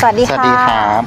สวัสดีสวัค่ะสดีครับ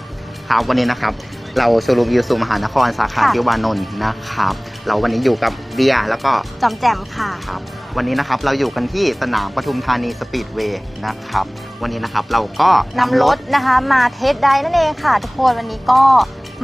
ครับวันนี้นะครับ เราโชว์รูมยูสุมหานครสาขาค่ะ ทิวานนท์นะครับ เราวันนี้อยู่กับเดียแล้วก็จอมแจมค่ะ ครับวันนี้นะครับเราอยู่กันที่สนามปทุมธานีสปีดเวย์นะครับวันนี้นะครับเราก็นำรถนะคะมาเทสได้นั่นเองค่ะ ทุกคนวันนี้ก็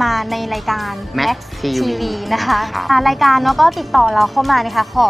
มาในรายการ Max TV TV นะคะครับ อ่ารายการเนาะก็ติดต่อเราเข้ามานะคะ ขอ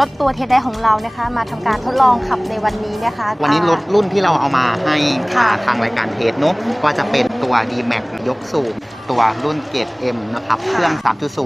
รถตัวเทสได้ของเรานะคะ มาทำการทดลองขับในวันนี้นะคะวันนี้รถรุ่นที่เราเอามาให้ค่ะทางรายการเทสเนอะก็จะเป็นตัว D Max ยกสูงตัวรุ่นเกรด M นะครับเครื่อง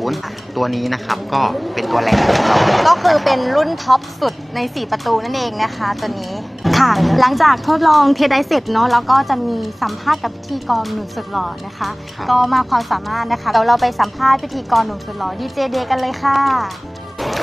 3.0 ตัวนี้นะครับก็เป็นตัวแรงของเรา ก็คือเป็นรุ่นท็อปสุดใน 4 ประตูนั่นเองนะคะตัวนี้ค่ะ หลังจากทดลองเทสได้เสร็จเนาะแล้วก็จะมีสัมภาษณ์กับพิธีกรหนุ่มสุดหล่อนะคะ ครับ ก็มาความสามารถนะคะเดี๋ยวเราไปสัมภาษณ์พิธีกรหนุ่มสุดหล่อดีเจเดกันเลยค่ะ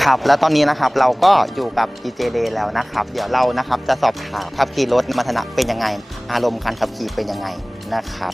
ครับแล้วตอนนี้นะครับเราก็อยู่กับ DJ Day แล้วนะครับ เดี๋ยวเรานะครับจะสอบถามขับขี่รถสมรรถนะเป็นยังไง อารมณ์การขับขี่เป็นยังไงนะครับ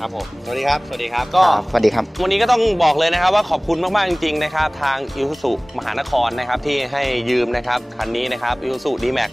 ครับผมสวัสดีครับ สวัสดีครับ ก็ครับสวัสดีครับ วันนี้ก็ต้องบอกเลยนะครับว่าขอบคุณมาก ๆ จริง ๆ นะครับ ทางอิ u สุมหานครนะครับที่ให้ยืมนะครับคันนี้นะครับอิ u สุดีแม็ก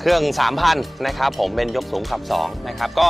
เครื่อง 3,000 นะครับผมเป็นยกสูงขับ 2 นะครับ ก็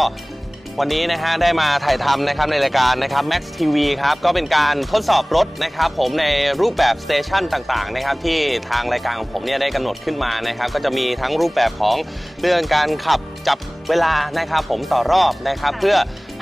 วันนี้นะฮะได้มาถ่ายทำนะครับในรายการนะครับ Max TV ครับก็เป็นการทดสอบรถนะครับผมในรูปแบบสเตชันต่างๆนะครับที่ทางรายการของผมเนี่ยได้กำหนดขึ้นมานะครับก็จะมีทั้งรูปแบบของเรื่องการขับจับเวลานะครับผมต่อรอบนะครับค่ะเพื่อ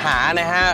หานะฮะ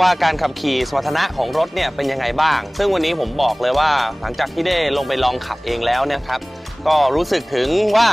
ว่าการขับขี่สมรรถนะของรถเนี่ยเป็นยังไงบ้าง ซึ่งวันนี้ผมบอกเลยว่าหลังจากที่ได้ลงไปลองขับเองแล้วเนะครับ ก็รู้สึกถึงว่า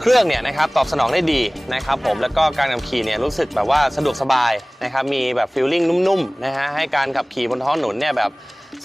เครื่องเนี่ยนะครับตอบสนองได้ดีนะครับผมแล้วก็การขับขี่เนี่ยรู้สึกแบบว่าสะดวกสบายนะครับมีแบบฟีลลิ่งนุ่มๆนะฮะให้การขับขี่บนท้องถนนเนี่ยแบบ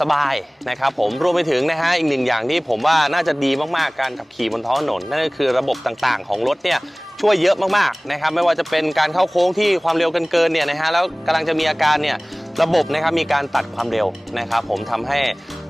สบายนะครับผมรวมไปถึงนะฮะอีกหนึ่งอย่างที่ผมว่าน่าจะดีมากๆการขับขี่บนท้องถนนนั่นก็คือระบบต่างๆ ของรถเนี่ยช่วยเยอะมากๆนะครับไม่ว่าจะเป็นการเข้าโค้งที่ความเร็วเกินๆเนี่ยนะฮะแล้วกำลังจะมีอาการเนี่ยระบบนะครับมีการตัดความเร็วนะครับ ผมทำให้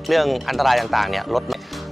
เรื่องอันตรายต่างๆเนี่ยลด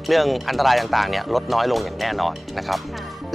เรื่องอันตรายต่างๆเนี่ยลดน้อยลงอย่างแน่นอนนะครับ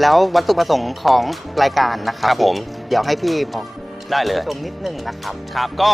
แล้ววัตถุประสงค์ของรายการนะครับครับผม เดี๋ยวให้พี่บอกได้เลย ชมนิดนึงนะครับ ครับ ก็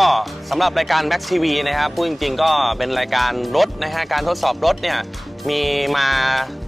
สำหรับรายการ Max TV นะครับพูดจริงๆ ก็เป็นรายการรถนะฮะการทดสอบรถเนี่ยมีมา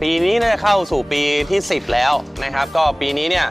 ปีนี้น่าจะเข้าสู่ปีที่ 10 แล้วนะครับ ก็ปีนี้เนี่ย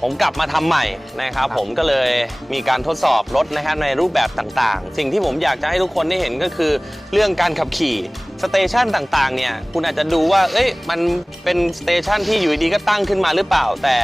ผมกลับมาทำใหม่นะครับครับผมก็เลยมีการทดสอบรถนะครับในรูปแบบต่างๆ สิ่งที่ผมอยากจะให้ทุกคนได้เห็นก็คือเรื่องการขับขี่ สเตชันต่างๆเนี่ยคุณอาจจะดูว่าเอ้ยมันเป็นสเตชันที่อยู่ดีก็ตั้งขึ้นมาหรือเปล่า แต่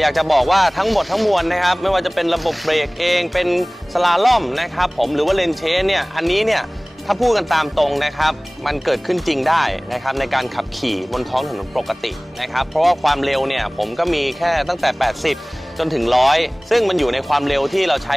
อยากจะบอกว่าทั้งหมดทั้งมวลนะครับไม่ว่าจะเป็นระบบเบรกเองเป็นสลาล่อมนะครับผมหรือว่าเลนเชนเนี่ยอันนี้เนี่ยถ้าพูดกันตามตรงนะครับ มันเกิดขึ้นจริงได้นะครับในการขับขี่บนท้องถนนปกตินะครับเพราะว่าความเร็วเนี่ยผมก็มีแค่ตั้งแต่ 80 จนถึง 100 ซึ่งมันอยู่ในความเร็วที่เราใช้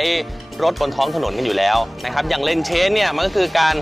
รถบนท้องถนนกันอยู่แล้วนะครับอย่างเลนเชนเนี่ยมันก็คือการ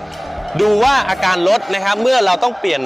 ดูว่าอาการรถนะครับเมื่อเราต้องเปลี่ยน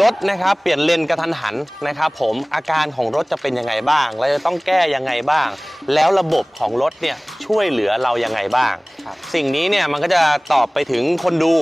รถนะครับเปลี่ยนเลนกระทันหันนะครับผมอาการของรถจะเป็นยังไงบ้างเราจะต้องแก้ยังไงบ้าง แล้วระบบของรถเนี่ยช่วยเหลือเรายังไงบ้างครับสิ่งนี้เนี่ยมันก็จะตอบไปถึงคนดู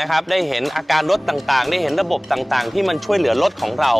นะครับได้เห็นอาการรถต่างๆ ได้เห็นระบบต่างๆ ที่มันช่วยเหลือรถของเรา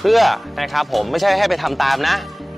เพื่อนะครับผมไม่ใช่ให้ไปทำตามนะ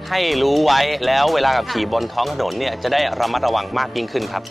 ให้รู้ไว้แล้วเวลาขับขี่บนท้องถนนเนี่ยจะได้ระมัดระวังมากยิ่งขึ้นครับ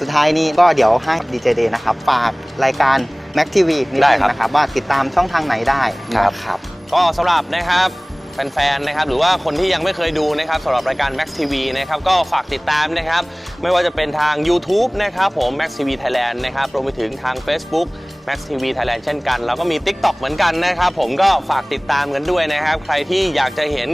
สุดท้ายนี้ก็เดี๋ยวให้ DJ Day นะครับฝากรายการ Mac TV นิดได้นึงครับ นะครับ ว่าติดตามช่องทางไหนได้นะครับ ก็สำหรับนะครับแฟนๆนะครับหรือว่าคนที่ยังไม่เคยดูนะครับสำหรับรายการ Max TV นะครับก็ฝากติดตามนะครับ ไม่ว่าจะเป็นทาง YouTube นะครับผม Max TV Thailand นะครับรวมไปถึงทาง Facebook Max TV Thailand เช่นกัน แล้วก็มี TikTok เหมือนกันนะครับ ผมก็ฝากติดตามกันด้วยนะครับ ใครที่อยากจะเห็น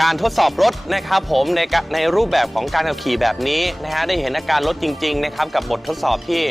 การทดสอบรถนะครับผมในกะในรูปแบบของการขับขี่แบบนี้นะฮะได้เห็นอาการรถจริงๆนะครับกับบททดสอบที่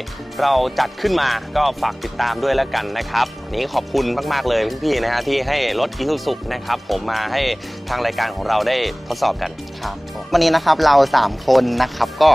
เราจัดขึ้นมาก็ฝากติดตามด้วยแล้วกันนะครับวันนี้ขอบคุณมากๆเลยพี่ๆนะฮะที่ให้รถอีซูซุนะครับผมมาให้ทางรายการของเราได้ทดสอบกันครับผมวันนี้นะครับเรา 3 คนนะครับก็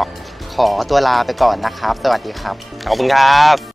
ขอตัวลาไปก่อนนะครับ สวัสดีครับ ขอบคุณครับ